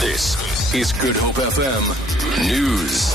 This is Good Hope FM News.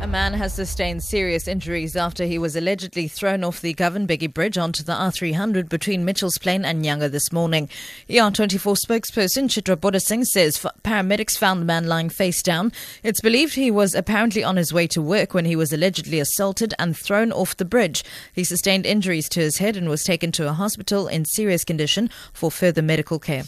A man has sustained serious injuries after he was allegedly thrown off the Govan Mbeki Bridge onto the R300 between Mitchell's Plain and Nyanga this morning. ER24 spokesperson Chitra Bodasing says paramedics found the man lying face down. It's believed he was apparently on his way to work when he was allegedly assaulted and thrown off the bridge. He sustained injuries to his head and was taken to a hospital in serious condition for further medical care.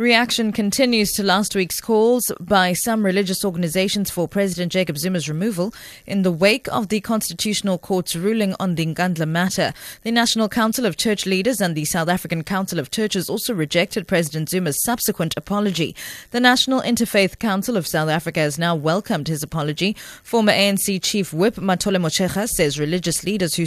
Reaction continues to last week's calls by some religious organizations for President Jacob Zuma's removal in the wake of the Constitutional Court's ruling on the Nkandla matter. The National Council of Church Leaders and the South African Council of Churches also rejected President Zuma's subsequent apology. The National Interfaith Council of South Africa has now welcomed his apology. Former ANC Chief Whip Mathole Motshekga says religious leaders who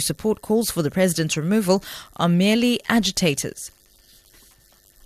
support calls for the president's removal are merely agitators.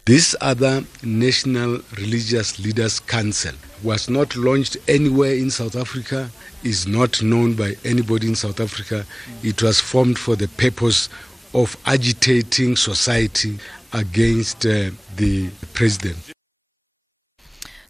This other National Religious Leaders Council was not launched anywhere in South Africa, is not known by anybody in South Africa. It was formed for the purpose of agitating society against uh, the president.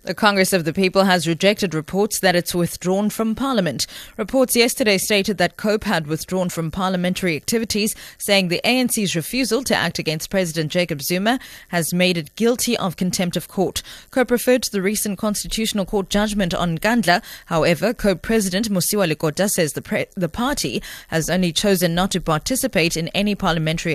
The Congress of the People has rejected reports that it's withdrawn from Parliament. Reports yesterday stated that COPE had withdrawn from parliamentary activities, saying the ANC's refusal to act against President Jacob Zuma has made it guilty of contempt of court. COPE referred to the recent Constitutional Court judgment on Nkandla. However, COPE President Mosiuoa Lekota says the, pre- the party has only chosen not to participate in any parliamentary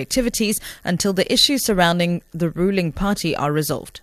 activities until the issues surrounding the ruling party are resolved.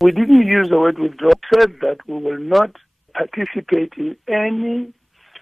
We didn't use the word withdraw, said that we will not participate in any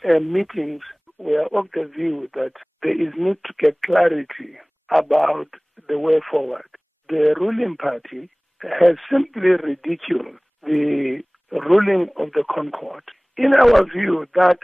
uh, meetings. We are of the view that there is need to get clarity about the way forward. The ruling party has simply ridiculed the ruling of the ConCourt. In our view, that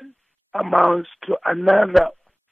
amounts to another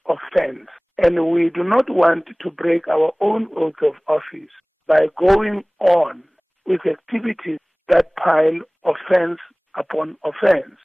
offense, and we do not want to break our own oath of office by going on with activities that pile offense upon offense.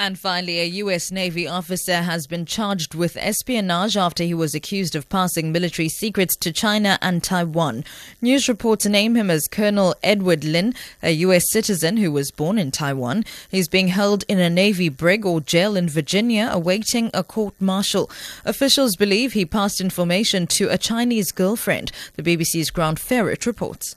And finally, a U.S. Navy officer has been charged with espionage after he was accused of passing military secrets to China and Taiwan. News reports name him as Colonel Edward Lin, a U.S. citizen who was born in Taiwan. He's being held in a Navy brig or jail in Virginia, awaiting a court martial. Officials believe he passed information to a Chinese girlfriend. The BBC's Grant Ferrett reports.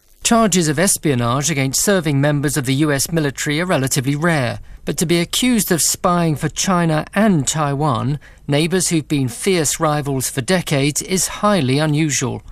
Charges of espionage against serving members of the US military are relatively rare, but to be accused of spying for China and Taiwan, neighbours who've been fierce rivals for decades, is highly unusual.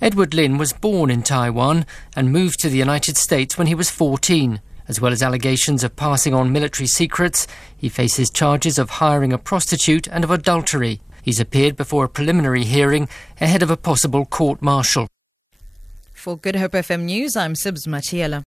Edward Lin was born in Taiwan and moved to the United States when he was 14. As well as allegations of passing on military secrets, he faces charges of hiring a prostitute and of adultery. He's appeared before a preliminary hearing ahead of a possible court martial. For Good Hope FM News, I'm Sibs Matiela.